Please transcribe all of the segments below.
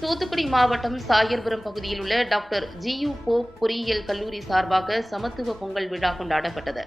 தூத்துக்குடி மாவட்டம் சாயர்புரம் பகுதியில் உள்ள டாக்டர் ஜியு போப் பொறியியல் கல்லூரி சார்பாக சமத்துவ பொங்கல் விழா கொண்டாடப்பட்டது.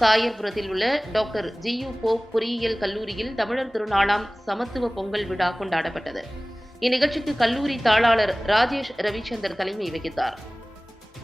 சாயர்புரத்தில் உள்ள டாக்டர் ஜியு போப் பொறியியல் கல்லூரியில் தமிழர் திருநாளாம் சமத்துவ பொங்கல் விழா கொண்டாடப்பட்டது. இந்நிகழ்ச்சிக்கு கல்லூரி தாளாளர் ராஜேஷ் ரவிச்சந்தர் தலைமை வகித்தார்.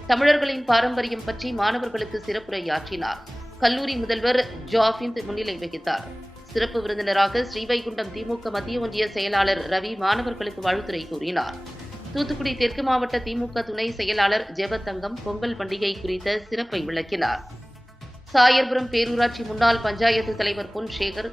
தமிழர்களின் பாரம்பரியம் பற்றி மாணவர்களுக்கு சிறப்புரையாற்றினார். கல்லூரி முதல்வர் ஜாஃபிந்த் முன்னிலை வகித்தார். சிறப்பு விருந்தினராக ஸ்ரீவைகுண்டம் திமுக மத்திய ஒன்றிய செயலாளர் ரவி மாணவர்களுக்கு வாழ்த்துரை கூறினார். தூத்துக்குடி தெற்கு மாவட்ட திமுக துணை செயலாளர் ஜெபத்தங்கம் பொங்கல் பண்டிகை குறித்த சிறப்பை விளக்கினார். சாயர்புரம் பேரூராட்சி முன்னாள் பஞ்சாயத்து தலைவர் பொன் சேகர்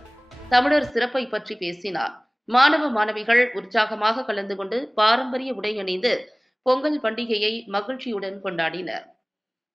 தமிழர் சிறப்பை பற்றி பேசினார். மாணவ மாணவிகள் உற்சாகமாக கலந்து கொண்டு பாரம்பரிய உடை அணிந்து பொங்கல் பண்டிகையை மகிழ்ச்சியுடன் கொண்டாடினர்.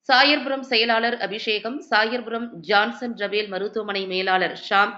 சாயர்புரம் செயலாளர் அபிஷேகம் சாயர்புரம் ஜான்சன் ரவேல் மருத்துவமனை மேலாளர் ஷாம்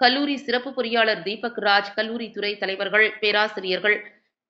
கல்லூரி சிறப்பு பொறியாளர் தீபக் ராஜ் கல்லூரி துறை தலைவர்கள் பேராசிரியர்கள்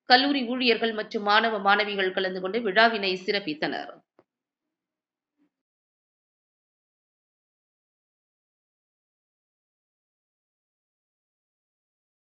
கல்லூரி ஊழியர்கள் மற்றும் மாணவ மாணவிகள் கலந்து கொண்டு விழாவினை சிறப்பித்தனர்.